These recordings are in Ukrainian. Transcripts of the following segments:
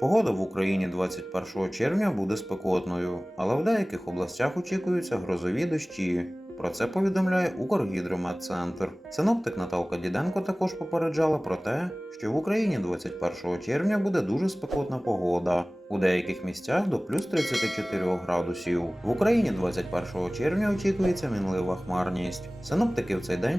Погода в Україні 21 червня буде спекотною, але в деяких областях очікуються грозові дощі. Про це повідомляє Укргідрометцентр. Синоптик Наталка Діденко також попереджала про те, що в Україні 21 червня буде дуже спекотна погода. У деяких місцях до плюс 34 градусів. В Україні 21 червня очікується мінлива хмарність. Синоптики в цей день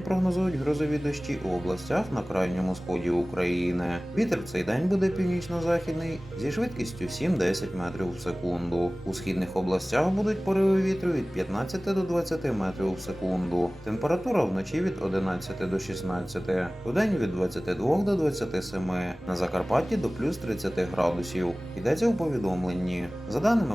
прогнозують грозові дощі у областях на крайньому сході України. Вітер в цей день буде північно-західний зі швидкістю 7-10 метрів в секунду. У східних областях будуть пориви вітру від 15 до 20 метрів в секунду. Температура вночі від 11 до 16, вдень від 22 до 27, на Закарпатті до плюс 30 градусів. Йдеться у повідомленні. За даними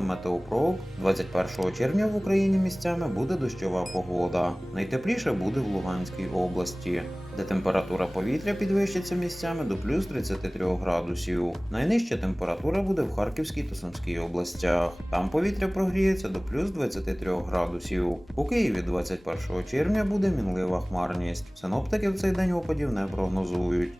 Метеопрог, 21 червня в Україні місцями буде дощова погода. Найтепліше буде в Луганській області, де температура повітря підвищиться місцями до плюс 33 градусів. Найнижча температура буде в Харківській та Сумській областях. Там повітря прогріється до плюс 23 градусів. У Києві 21 червня буде мінлива хмарність. Синоптики в цей день опадів не прогнозують.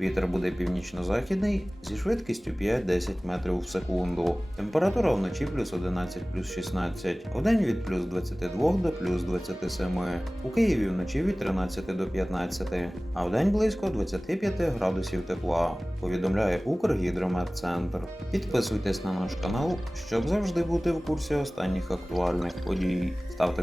Вітер буде північно-західний зі швидкістю 5-10 метрів в секунду. Температура вночі плюс 11 плюс 16, вдень від плюс 22 до плюс 27. У Києві вночі від 13 до 15, а вдень близько 25 градусів тепла. Повідомляє Укргідрометцентр. Підписуйтесь на наш канал, щоб завжди бути в курсі останніх актуальних подій. Ставте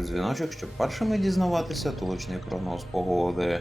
дзвіночок, щоб першими дізнаватися точний прогноз погоди.